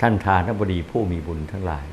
ท่านทานบดีผู้มีบุญทั้งหลาย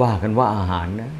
ว่ากันว่าอาหารนะ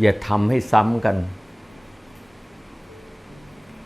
อย่าทำให้ซ้ำกัน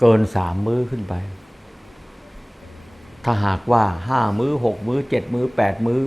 เกินสามมื้อขึ้นไป ถ้าหากว่าห้ามื้อหกมื้อเจ็ดมื้อแปดมื้อ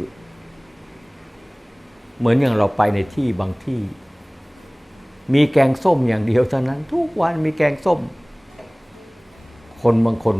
เหมือนอย่างเราไปในที่บางที่ มีแกงส้มอย่างเดียวเท่านั้น ทุกวันมีแกงส้ม คนบางคน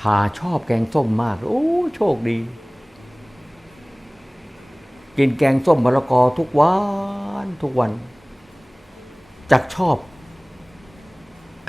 ทาชอบแกงส้มมาก โอ้โชคดี กินแกงส้มมะละกอทุกวันทุกวัน จากชอบ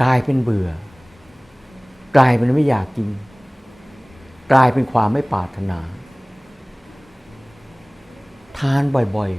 กลายเป็นเบื่อ กลายเป็นไม่อยากกิน กลายเป็นความไม่ปรารถนา ทานบ่อย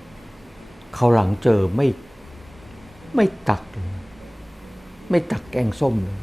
ๆเขาหลังเจอไม่ไม่ตัก ไม่ตักแกงส้มเลย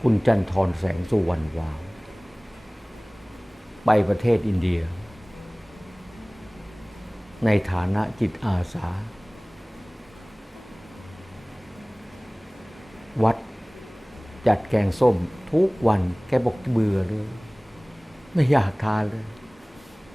คุณจันทร์แสงสุวรรณวาว ไปประเทศอินเดีย ในฐานะจิตอาสา วัดจัดแกงส้มทุกวันแกบอกเบื่อเลย ไม่อยากทานเลย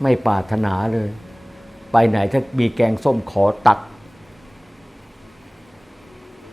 ไม่ปรารถนาเลย ไปไหนถ้ามีแกงส้มขอตัก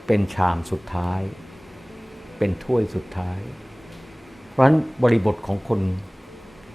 เป็นชามสุดท้าย เป็นถ้วยสุดท้าย เพราะฉะนั้นบริบทของคน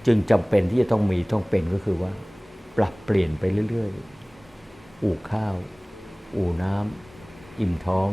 จึงจำเป็นที่จะต้องมีต้องเป็นก็คือว่า ปรับเปลี่ยนไปเรื่อยๆ อู่ข้าว อู่น้ำอิ่มท้อง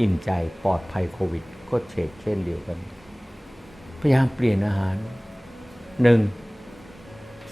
อิ่มใจปลอดภัยโควิด ก็เชกเช่นเดียวกัน พยายามเปลี่ยนอาหารหนึ่ง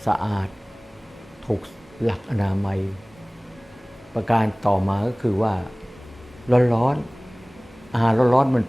สะอาดถูกหลักอนามัย ประการต่อมาก็คือว่าร้อนๆอาหารร้อนๆมัน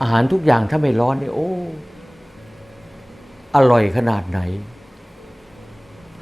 อาหารทุกอย่างถ้าไม่ร้อนเนี่ยโอ้ อร่อยขนาดไหน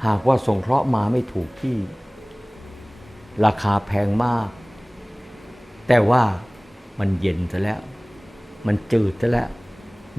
หากว่าสงเคราะห์มาไม่ถูกที่ ราคาแพงมาก แต่ว่ามันเย็นซะแล้ว มันจืดซะแล้ว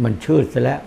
มันชืดซะแล้ว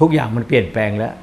ทุกอย่างมันเปลี่ยนแปลงแล้ว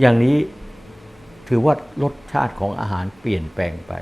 อย่างนี้ถือว่า รสชาติของอาหารเปลี่ยนแปลงไป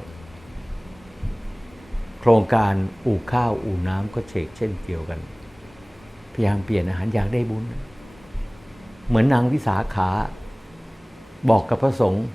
โครงการอู่ข้าวอู่น้ำก็เชกเช่นเดียวกัน พยายามเปลี่ยนอาหารอยากได้บุญ เหมือนนางวิสาขาบอกกับพระสงฆ์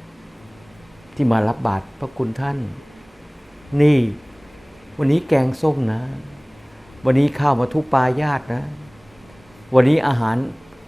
ที่มารับบาตรพระคุณท่าน นี่ วันนี้แกงส้มนะ วันนี้ข้าวมาทุปายาตนะ วันนี้อาหาร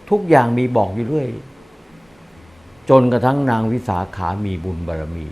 ทุกอย่างมีบอกอยู่เรื่อยจนกระทั่งนางวิสาขามีบุญบารรมี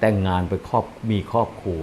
แต่งงานไปครอบมีครอบครัว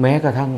แม้กระทั่ง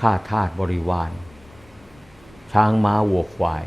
ข้าทาสบริวาร ช้างม้าวัวควาย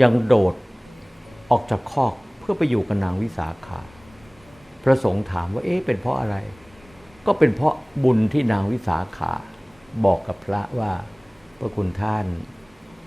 ยังโดดออกจากคอกเพื่อไปอยู่กับนางวิสาขา พระสงฆ์ถามว่าเอ๊ะเป็นเพราะอะไร ก็เป็นเพราะบุญที่นางวิสาขา บอกกับพระว่า พระคุณท่าน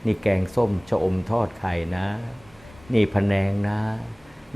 นี่แกงส้มชะอมทอดไข่นะ นี่พแนงนะ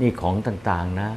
นี่ของต่างๆนะ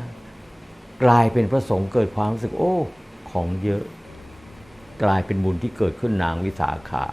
กลายเป็นพระสงฆ์เกิดความรู้สึกโอ้ ของเยอะ กลายเป็นบุญที่เกิดขึ้นนางวิสาขา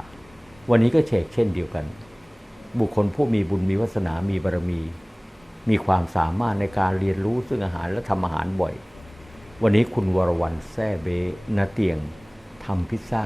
วันนี้ก็เชกเช่นเดียวกัน บุคคลผู้มีบุญมีวาสนามีบารมี มีความสามารถในการเรียนรู้ซึ่งอาหารและทำอาหารบ่อย วันนี้คุณวรวรรณแซ่เบนาเตียงทำพิซซ่า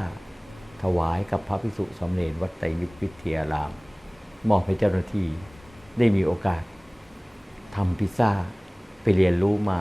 ถวายกับพระพิสุสมเด็จวัดไตรมิตรวิทยาราม มอบให้เจ้าหน้าที่ได้มีโอกาสทำพิซซ่าไปเรียนรู้มา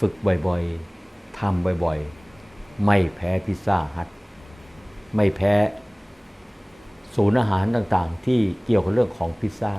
ฝึกบ่อยๆทำบ่อยๆ ไม่แพ้พิซซ่าฮัทไม่แพ้ศูนย์อาหารต่างๆ ที่เกี่ยวกับเรื่องของพิซซ่า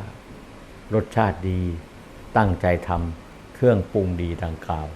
รสชาติดีตั้งใจทำเครื่องปรุงดีดังกล่าว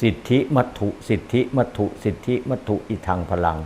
สิทธิมัตถุ สิทธิมัตถุ สิทธิมัตถุอิทังพลัง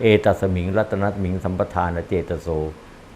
เอตสมิง รัตนสมิง สัมปทานเจตโส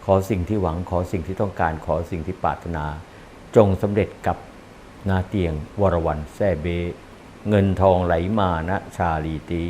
ขอสิ่งที่หวังขอสิ่งที่ต้องการขอสิ่งที่ปรารถนา จงสำเร็จกับนาเตียงวรวันแซ่เบ เงินทองไหลมานะชาลีตี